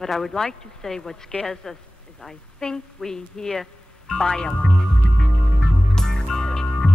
But I would like to say what scares us is I think we hear violence.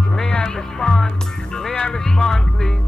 May I respond? May I respond, please?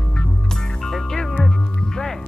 And isn't it sad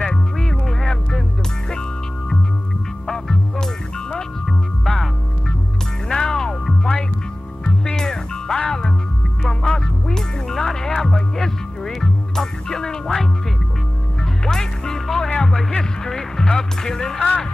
that we who have been the of so much violence now whites fear violence from us? We do not have a history of killing white people. Killing us.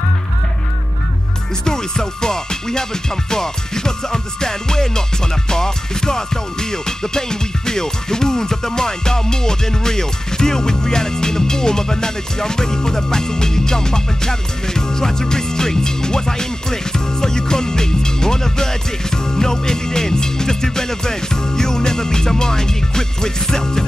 The story's so far, we haven't come far. You got to understand, we're not on a par. The scars don't heal, the pain we feel, the wounds of the mind are more than real. Deal with reality in the form of analogy. I'm ready for the battle when you jump up and challenge me. Try to restrict what I inflict, so you convict on a verdict. No evidence, just irrelevance. You'll never beat a mind equipped with self-defense.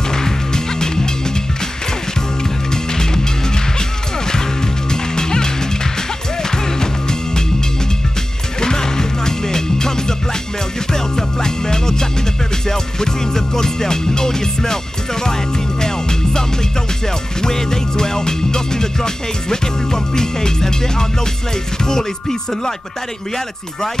Stale and all you smell is a riot in hell. Some they don't tell where they dwell, lost in the drug haze where everyone behaves and there are no slaves. All is peace and life, but that ain't reality, right?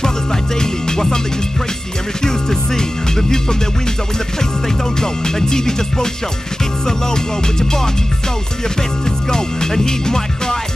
Brothers die daily, while some they just praisey and refuse to see the view from their window in the places they don't go, and TV just won't show. It's a low blow, but you're far too slow, so you best just go and heed my cry.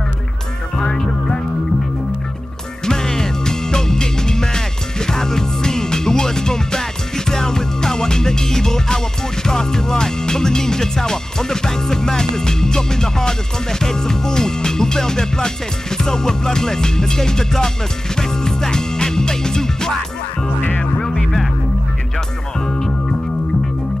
From bad. Get down with power in the evil hour, broadcasting live from the ninja tower on the banks of madness, dropping the hardest on the heads of fools who failed their blood test and so were bloodless. Escape the darkness, rest the stack, and fade to black. And we'll be back in just a moment.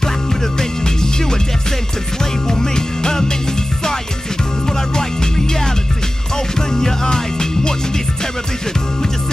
Black with a vengeance, issue a death sentence. Label me a society. What I write is reality. Open your eyes, watch this television.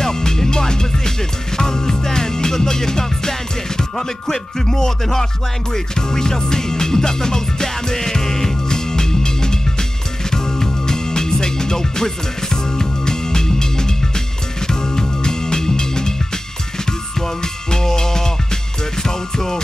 Yourself in my position. Understand, even though you can't stand it. I'm equipped with more than harsh language. We shall see who does the most damage. Take no prisoners. This one's for the total,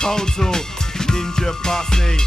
total ninja posse.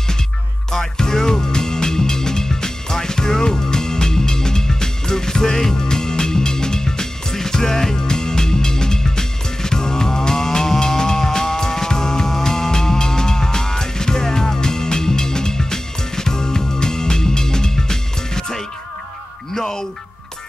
IQ,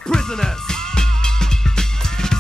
prisoners.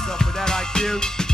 So for that IQ.